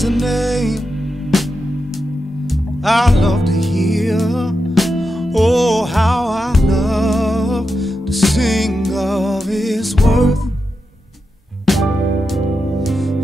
is a name I love to hear. Oh, how I love to sing of His worth.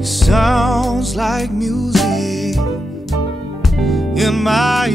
It sounds like music in my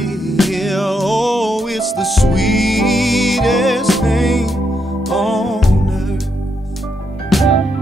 ear. Oh, it's the sweetest thing on earth.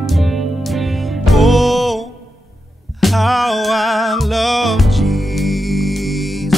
How I love Jesus.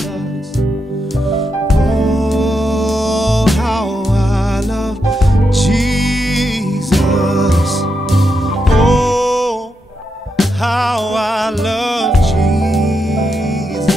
Oh, how I love Jesus. Oh, how I love Jesus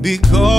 because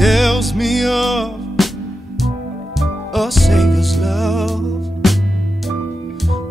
tells me of a Savior's love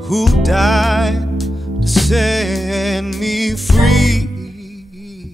who died to set me free.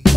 It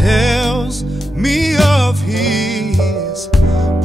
tells me of His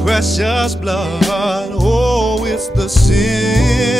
precious blood. Oh, it's the sinner's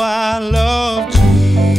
I love Jesus.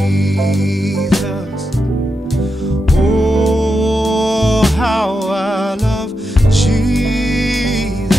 Oh, how I love Jesus.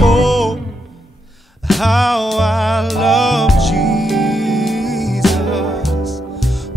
Oh, how I love Jesus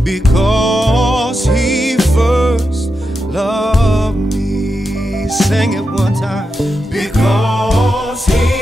because He first loved me. Sing it one time. Because He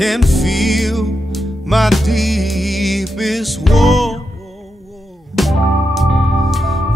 can feel my deepest woe.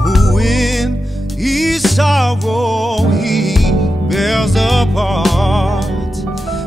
Who in each sorrow he bears a part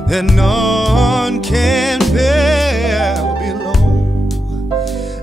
that none can bear below.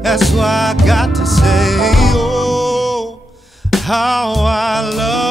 That's why I got to say, oh, how I love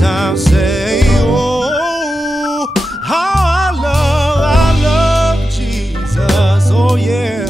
sometimes say, Oh, how I love, I love Jesus. Oh, yeah.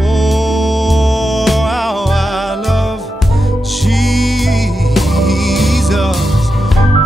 Oh, how I love Jesus.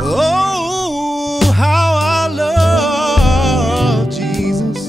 Oh, how I love Jesus.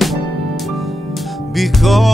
Because